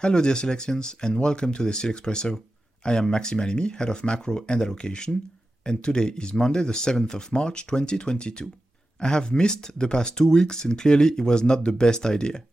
Hello, dear selections and welcome to the Silexpresso. I am Maxime Alimi, head of macro and allocation, and today is Monday, the 7th of March 2022. I have missed the past two weeks, and clearly it was not the best idea.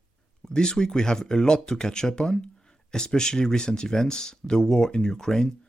This week we have a lot to catch up on, especially recent events, the war in Ukraine,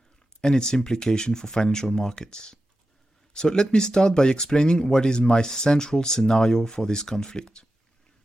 and its implication for financial markets. So let me start by explaining what is my central scenario for this conflict.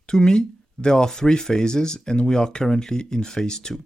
To me, there are three phases, and we are currently in phase two.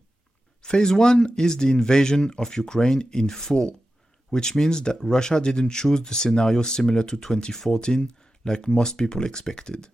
Phase one is the invasion of Ukraine in full, which means that Russia didn't choose the scenario similar to 2014 like most people expected.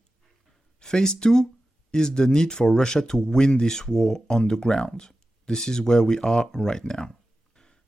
Phase two is the need for Russia to win this war on the ground. This is where we are right now.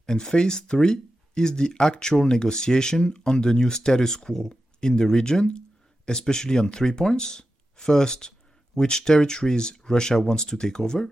And phase three is the actual negotiation on the new status quo in the region, especially on three points. First, which territories Russia wants to take over.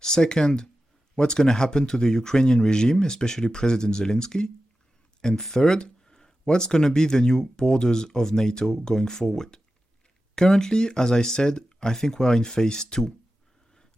Second, what's going to happen to the Ukrainian regime, especially President Zelensky. And third, what's going to be the new borders of NATO going forward. Currently, as I said, I think we're in phase two.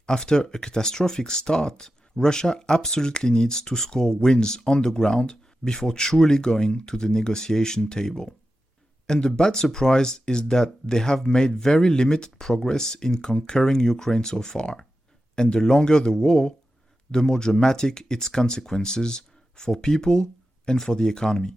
After a catastrophic start, Russia absolutely needs to score wins on the ground before truly going to the negotiation table. And the bad surprise is that they have made very limited progress in conquering Ukraine so far. And the longer the war, the more dramatic its consequences for people and for the economy.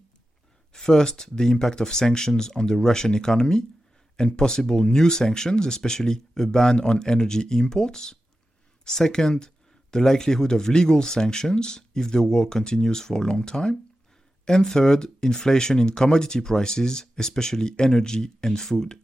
First, the impact of sanctions on the Russian economy and possible new sanctions, especially a ban on energy imports. Second, the likelihood of legal sanctions if the war continues for a long time. And third, inflation in commodity prices, especially energy and food.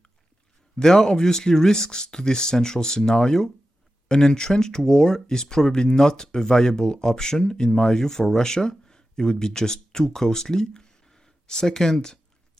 There are obviously risks to this central scenario. An entrenched war is probably not a viable option, in my view, for Russia. It would be just too costly. Second,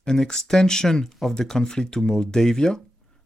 an extension of the conflict to Moldavia,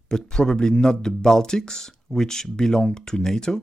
but probably not the Baltics, which belong to NATO.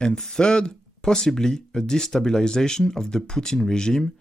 And third, possibly a destabilization of the Putin regime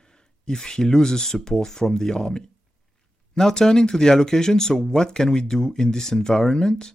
if he loses support from the army. Now turning to the allocation, so what can we do in this environment?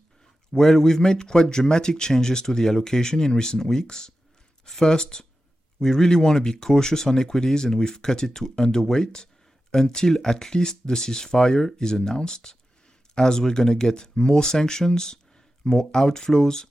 Well, we've made quite dramatic changes to the allocation in recent weeks. First, we really want to be cautious on equities and we've cut it to underweight until at least the ceasefire is announced, as we're going to get more sanctions, more outflows,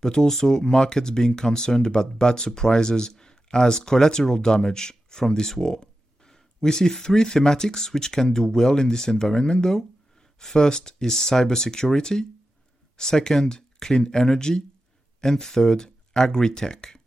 but also markets being concerned about bad surprises as collateral damage from this war. We see three thematics which can do well in this environment though. First is cybersecurity, second, clean energy, and third, agri-tech.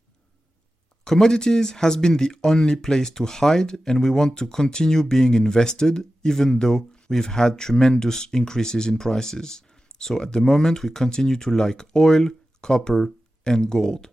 Commodities has been the only place to hide, and we want to continue being invested, even though we've had tremendous increases in prices. So at the moment, we continue to like oil, copper, and gold.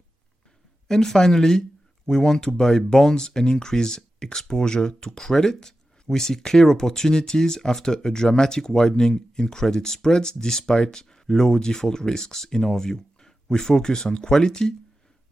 And finally, we want to buy bonds and increase exposure to credit. We see clear opportunities after a dramatic widening in credit spreads despite low default risks, in our view. We focus on quality,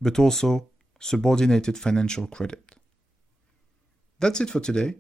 but also subordinated financial credit. That's it for today.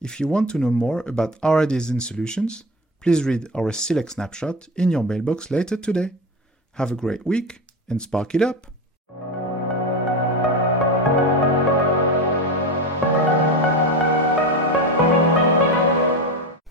If you want to know more about our ideas and solutions, please read our Silex snapshot in your mailbox later today. Have a great week and spark it up!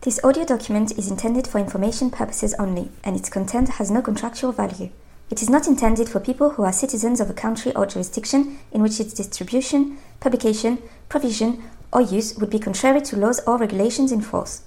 This audio document is intended for information purposes only, and its content has no contractual value. It is not intended for people who are citizens of a country or jurisdiction in which its distribution, publication, provision, or use would be contrary to laws or regulations in force.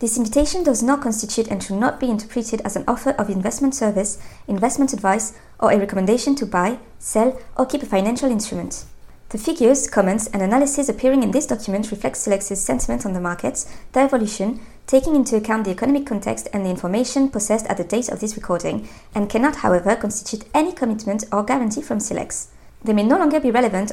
This invitation does not constitute and should not be interpreted as an offer of investment service, investment advice, or a recommendation to buy, sell, or keep a financial instrument. The figures, comments, and analysis appearing in this document reflect Silex's sentiment on the markets, their evolution, taking into account the economic context and the information possessed at the date of this recording, and cannot, however, constitute any commitment or guarantee from Silex. They may no longer be relevant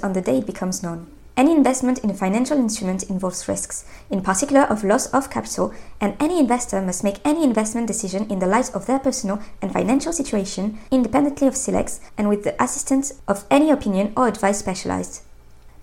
on the day it becomes known. Any investment in a financial instrument involves risks, in particular of loss of capital, and any investor must make any investment decision in the light of their personal and financial situation, independently of Silex, and with the assistance of any opinion or advice specialized.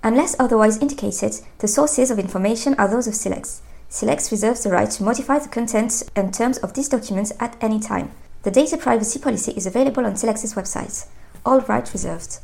Unless otherwise indicated, the sources of information are those of Silex. Silex reserves the right to modify the contents and terms of these documents at any time. The data privacy policy is available on Silex's website. All rights reserved.